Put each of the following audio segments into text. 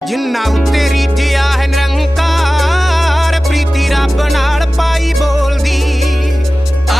ਜਿੰਨਾ ਉੱਤੇ ਰੀਝਿਆ ਹੈ ਨਿਰੰਕਾਰ ਪ੍ਰੀਤੀ ਰੱਬ ਨਾਲ ਪਾਈ ਬੋਲਦੀ।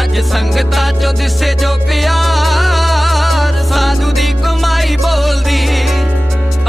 ਅੱਜ ਸੰਗਤਾ ਚੋ ਦਿਸੇ ਜੋ ਪਿਆਰ ਸਾਧੂ ਦੀ ਕਮਾਈ ਬੋਲਦੀ।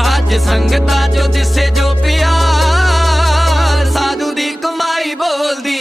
ਅੱਜ ਸੰਗਤਾ ਚੋ ਦਿਸੇ ਜੋ ਪਿਆਰ ਸਾਧੂ ਦੀ ਕਮਾਈ ਬੋਲਦੀ।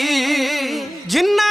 ਜਿੰਨਾ